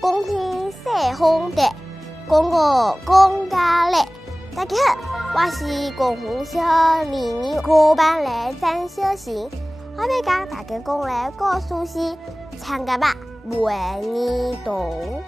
公天谢风的，公个公家嘞。大家好，我是公红小二年五班的张小新，我要教大家讲的故事是参加吧，万年洞。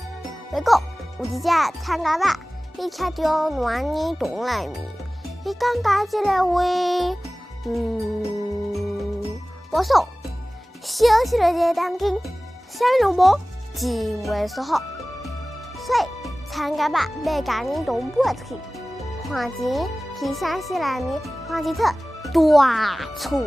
不过有一只参加吧，伊徛到万年洞里面，伊感觉这个位，嗯，不爽。小小的一个当金，啥物拢无，真袂舒服。所以参加吧，要甲你洞搬出去，花钱去城市内面换一套大厝。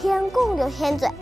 先讲就现在，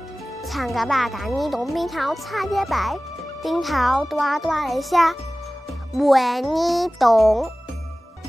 参加吧，甲你洞边头插一排，顶头大大的写“万年洞”，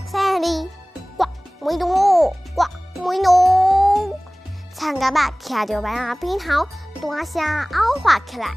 三字，挂梅洞哦，挂梅洞。参加吧，徛着白啊边头，大声嗷喊起来。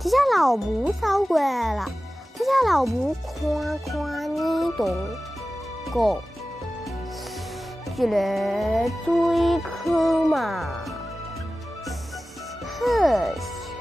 这只老母走过来了，这只老母看看你洞，讲：一个水坑嘛，呵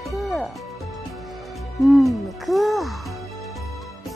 呵，唔过就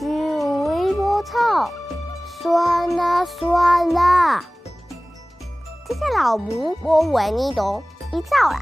一波草，算了算了。这只老母无为你懂，伊走啦。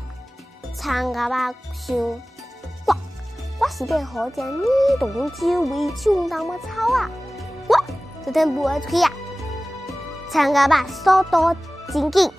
参加吧，想，我是要好只你懂周围种那么草啊，我这天不会出去啊。参加吧，速度真紧，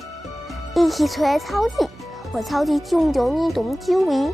伊去找草籽，和草籽种着你懂周围。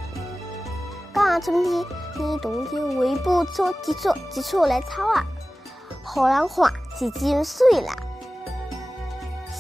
到啊。春天，你懂周围不出一撮一撮的草啊，互人看是真水啦。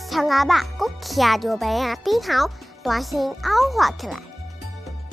长阿爸佫徛着白啊。边头，大声嗷喊起来：“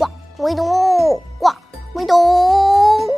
哇，梅洞！哇，梅洞！”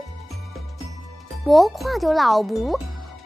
我看着老母，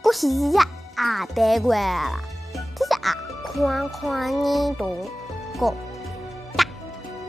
佫是一只鸭爬过来啦。这只鸭看看你洞，个：“大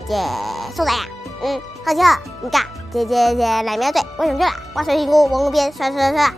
姐所在啊？嗯，好笑。你讲，姐姐姐来苗嘴，我上去啦！我水屁股往那边甩甩甩。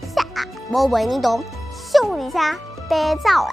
这只鸭无为你懂，咻一下飞走啦。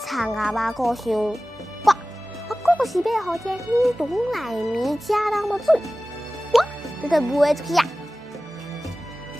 参阿爸个想，哇！我个是要好只你洞内面加那么水，哇！这个不会出去呀。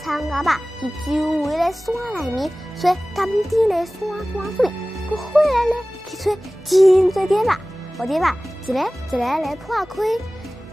参阿爸去周围的山内面吹干净的山山水，佮回来咧去吹真多点吧，我点吧，一个一个来破开，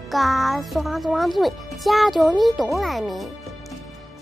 加山山水加到你洞内面，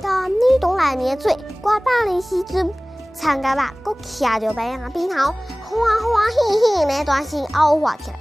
到你洞内面的水刮把的时阵。参加吧，佫徛着白杨边头，欢欢喜喜的大声嗷喊起来：“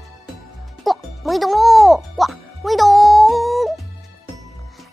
哇，梅洞咯！哇，梅洞！”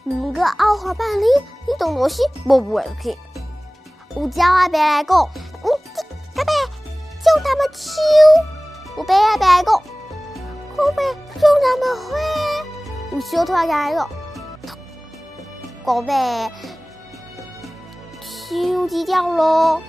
唔过嗷喊半里，你洞东西我不会去。有鸟阿伯来讲：“嗯，阿伯，叫他们秋。”有伯阿伯来讲：“阿伯，叫他们花。”有小兔阿伯来讲：“阿伯，秋几条咯？”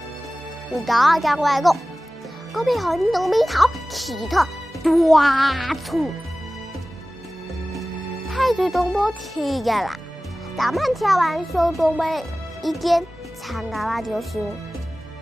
有狗啊，讲我讲，隔壁好你洞边头起个大厝，太子洞无起个啦。大曼听完小洞妹意见，参加啦就想，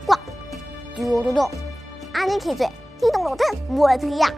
哇，丢丢丢，安尼去做，你洞路真不会呀。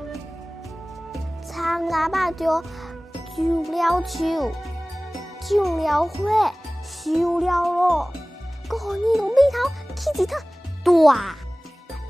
参加吧就种了树，种了花，收了咯，搁好你洞边头起一套。大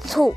厝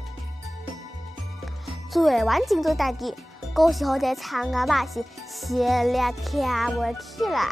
做完真多代志，古时候在长阿爸是斜立徛袂起来。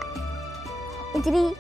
有一日，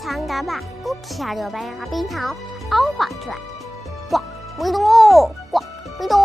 长阿爸佫徛着白杨边头，嗷喊出来：“哇，梅洞哦！哇，梅洞！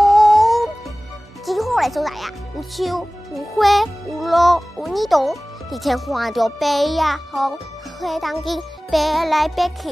真好嘞所在呀！有树，有花，有路，有泥洞，而且看着白呀，和花当间飞来飞去。”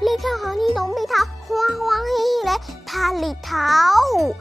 你看好你洞边头，欢欢喜喜咧拍日头。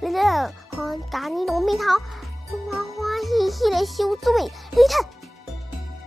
你咧看家你洞边头，欢欢喜喜咧收水。你看，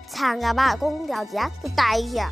长阿爸讲条只就呆下。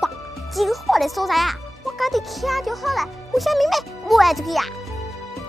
哇，真好的所在啊！我家己徛就好了，为啥物要卖出去啊？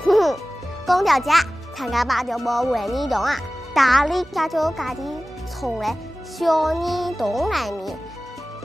哼哼，讲条只，长阿爸就无为你洞啊，大力加就家己创咧小泥洞内面。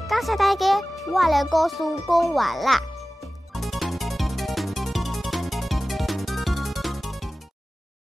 感谢大家，我的故事讲完了。